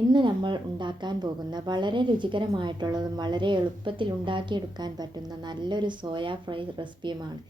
ഇന്ന് നമ്മൾ ഉണ്ടാക്കാൻ പോകുന്ന വളരെ രുചികരമായിട്ടുള്ളതും വളരെ എളുപ്പത്തിൽ ഉണ്ടാക്കിയെടുക്കാൻ പറ്റുന്ന നല്ലൊരു സോയ ഫ്രൈ റെസിപ്പിയുമാണ്.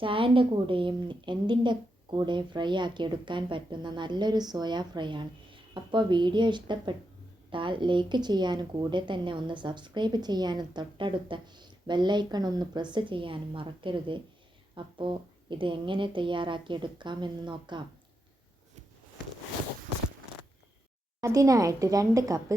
ചായന്റെ കൂടെയും എന്തിന്റെ കൂടെ ഫ്രൈ ആക്കിയെടുക്കാൻ പറ്റുന്ന നല്ലൊരു സോയ ഫ്രൈ ആണ് അപ്പോൾ വീഡിയോ ഇഷ്ടപ്പെട്ടാൽ ലൈക്ക് ചെയ്യാനും കൂടെ തന്നെ ഒന്ന് സബ്സ്ക്രൈബ് ചെയ്യാനും തൊട്ടടുത്ത ബെല്ലൈക്കൺ ഒന്ന് പ്രസ് ചെയ്യാനും മറക്കരുത്. അപ്പോൾ ഇത് എങ്ങനെ തയ്യാറാക്കിയെടുക്കാമെന്ന് നോക്കാം. അതിനായിട്ട് രണ്ട് കപ്പ്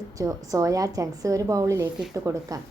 സോയാ ചങ്ക്സ് ഒരു ബൗളിലേക്ക് ഇട്ട് കൊടുക്കാം.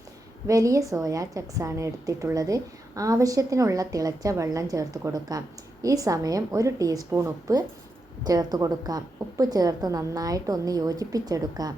വലിയ സോയാ ചങ്ക്സ് ആണ് എടുത്തിട്ടുള്ളത്. ആവശ്യത്തിനുള്ള തിളച്ച വെള്ളം ചേർത്ത് കൊടുക്കാം. ഈ സമയം ഒരു ടീസ്പൂൺ ഉപ്പ് ചേർത്ത് കൊടുക്കാം. ഉപ്പ് ചേർത്ത് നന്നായിട്ട് ഒന്ന് യോജിപ്പിച്ചെടുക്കാം.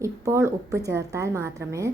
ഇപ്പോൾ ഉപ്പ് ചേർത്താൽ മാത്രമേ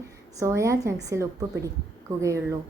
സോയാ ചങ്ക്സിൽ ഉപ്പ് പിടിക്കുകയുള്ളൂ.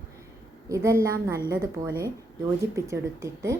ഇതെല്ലാം നല്ലതുപോലെ യോജിപ്പിച്ചെടുത്തിട്ട്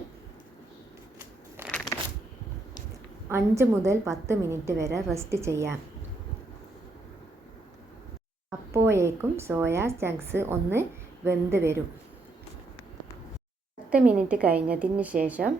അഞ്ച് മുതൽ പത്ത് മിനിറ്റ് വരെ റെസ്റ്റ് ചെയ്യാം. അപ്പോഴേക്കും സോയാ ചങ്ക്സ് ഒന്ന് വെന്ത് വരും. പത്ത് മിനിറ്റ് കഴിഞ്ഞതിന് ശേഷം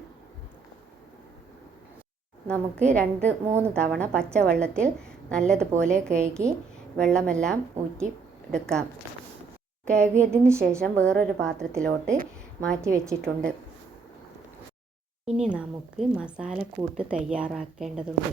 നമുക്ക് രണ്ട് മൂന്ന് തവണ പച്ചവെള്ളത്തിൽ നല്ലതുപോലെ കഴുകി വെള്ളമെല്ലാം ഊറ്റി എടുക്കാം. കഴുകിയതിന് ശേഷം വേറൊരു പാത്രത്തിലോട്ട് മാറ്റി വെച്ചിട്ടുണ്ട്. ഇനി നമുക്ക് മസാലക്കൂട്ട് തയ്യാറാക്കേണ്ടതുണ്ട്.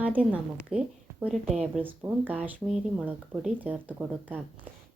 ആദ്യം നമുക്ക് ഒരു ടേബിൾ സ്പൂൺ കാശ്മീരി മുളക് പൊടി ചേർത്ത് കൊടുക്കാം.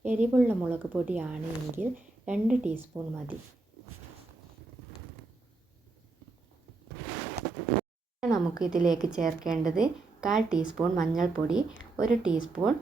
എരിവുള്ള മുളക് പൊടിയാണെങ്കിൽ രണ്ട് ടീസ്പൂൺ മതി. നമുക്ക് ഇതിലേക്ക് ചേർക്കേണ്ടത് കാൽ ടീസ്പൂൺ മഞ്ഞൾപ്പൊടി ഒരു ടീസ്പൂൺ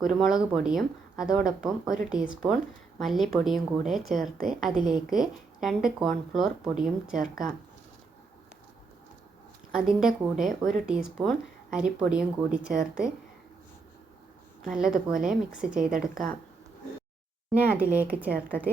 കുരുമുളക് പൊടിയും അതോടൊപ്പം ഒരു ടീസ്പൂൺ മല്ലിപ്പൊടിയും കൂടെ ചേർത്ത് അതിലേക്ക് രണ്ട് കോൺഫ്ലോർ പൊടിയും ചേർക്കാം. അതിന്റെ കൂടെ ഒരു ടീസ്പൂൺ അരിപ്പൊടിയും കൂടി ചേർത്ത് നല്ലതുപോലെ മിക്സ് ചെയ്തെടുക്കാം പിന്നെ അതിലേക്ക് ചേർത്തത്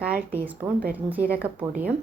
കാൽ ടീസ്പൂൺ പെരുംജീരകപ്പൊടിയും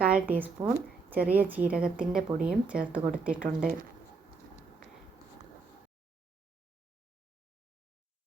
കാൽ ടീസ്പൂൺ ചെറിയ ജീരകത്തിന്റെ പൊടിയും ചേർത്ത് കൊടുത്തിട്ടുണ്ട്.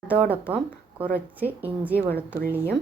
അതോടൊപ്പം കുറച്ച് ഇഞ്ചി വെളുത്തുള്ളിയും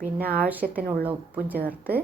പിന്നെ ആവശ്യത്തിനുള്ള ഉപ്പും ചേർത്ത്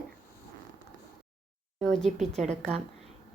യോജിപ്പിച്ചെടുക്കാം.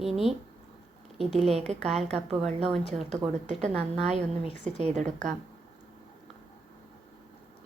ഇനി ഇതിലേക്ക് കാൽ കപ്പ് വെള്ളവും ചേർത്ത് കൊടുത്തിട്ട് നന്നായി ഒന്ന് മിക്സ് ചെയ്തെടുക്കാം.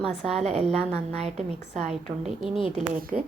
മസാല എല്ലാം നന്നായിട്ട് മിക്സ് ആയിട്ടുണ്ട്. ഇനി ഇതിലേക്ക്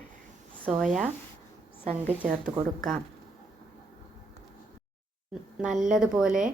സോയ സങ്ക് ചേർത്ത് കൊടുക്കാം. നല്ലതുപോലെ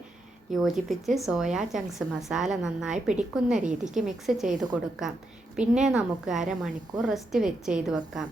യോജിപ്പിച്ച് സോയ ചങ്ക്സ് മസാല നന്നായി പിടിക്കുന്ന രീതിക്ക് മിക്സ് ചെയ്ത് കൊടുക്കാം. പിന്നെ നമുക്ക് അരമണിക്കൂർ റെസ്റ്റ് ചെയ്ത് വെക്കാം.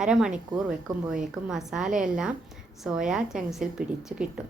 അരമണിക്കൂർ വെക്കുമ്പോഴേക്കും മസാലയെല്ലാം സോയാ ചങ്ക്സിൽ പിടിച്ചു കിട്ടും.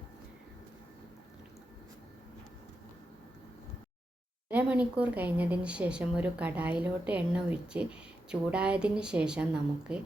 അരമണിക്കൂർ കഴിഞ്ഞതിന് ശേഷം ഒരു കടായിലോട്ട് എണ്ണ ഒഴിച്ച് ചൂടായതിന് ശേഷം നമുക്ക്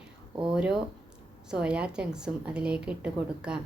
ഓരോ സോയാ ചങ്ക്സും അതിലേക്ക് ഇട്ട് കൊടുക്കാം.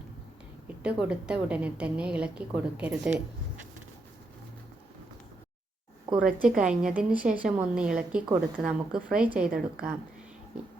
ഇട്ട് കൊടുത്ത ഉടനെ തന്നെ ഇളക്കി കൊടുക്കരുത്. കുറച്ച് കഴിഞ്ഞതിന് ശേഷം ഒന്ന് ഇളക്കി കൊടുത്ത് നമുക്ക് ഫ്രൈ ചെയ്തെടുക്കാം.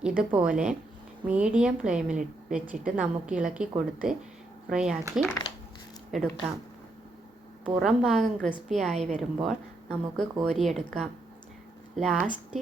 ഇതുപോലെ മീഡിയം ഫ്ലെയിമിൽ വെച്ചിട്ട് നമുക്ക് ഇളക്കി കൊടുത്ത് ഫ്രൈ ആക്കി എടുക്കാം. പുറം ഭാഗം ക്രിസ്പി ആയി വരുമ്പോൾ നമുക്ക് കോരിയെടുക്കാം. ലാസ്റ്റ്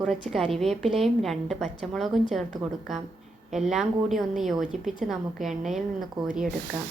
കുറച്ച് കറിവേപ്പിലയും രണ്ട് പച്ചമുളകും ചേർത്ത് കൊടുക്കാം. എല്ലാം കൂടി ഒന്ന് യോജിപ്പിച്ച് നമുക്ക് എണ്ണയിൽ നിന്ന് കോരിയെടുക്കാം.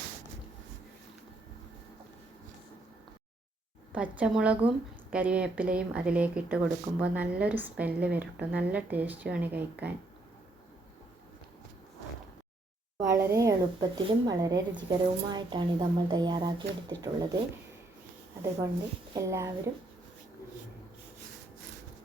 പച്ചമുളകും കരിവേപ്പിലയും അതിലേക്ക് ഇട്ട് കൊടുക്കുമ്പോൾ നല്ലൊരു സ്മെല്ല് വരും നല്ല ടേസ്റ്റുമാണ് കഴിക്കാൻ. വളരെ എളുപ്പത്തിലും വളരെ രുചികരവുമായിട്ടാണ് നമ്മൾ തയ്യാറാക്കി എടുത്തിട്ടുള്ളത്. അതുകൊണ്ട് എല്ലാവരും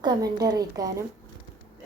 കമന്റ് അറിയിക്കാനും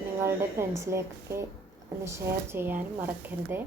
നിങ്ങളുടെ ഫ്രണ്ട്സിലേക്കൊക്കെ ഒന്ന് ഷെയർ ചെയ്യാനും മറക്കരുത്.